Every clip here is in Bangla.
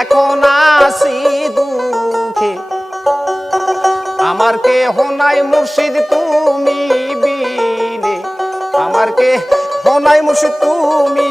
এখন আসি দুঃখে। আমার কে হোনাই মুর্শিদ তুমি বিনে। আমার কে হোনাই মুর্শিদ তুমি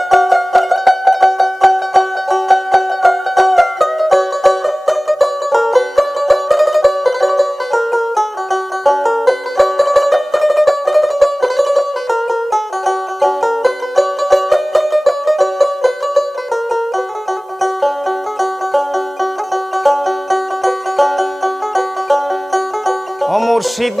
অমর্ষিদ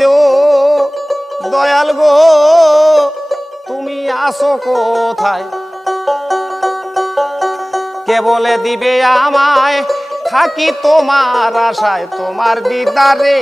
দয়াল গো, তুমি আসো কোথায়? কে বলে দিবে আমায়, থাকি তোমার আশায়, তোমার দিদারে?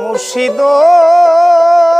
মুর্শিদ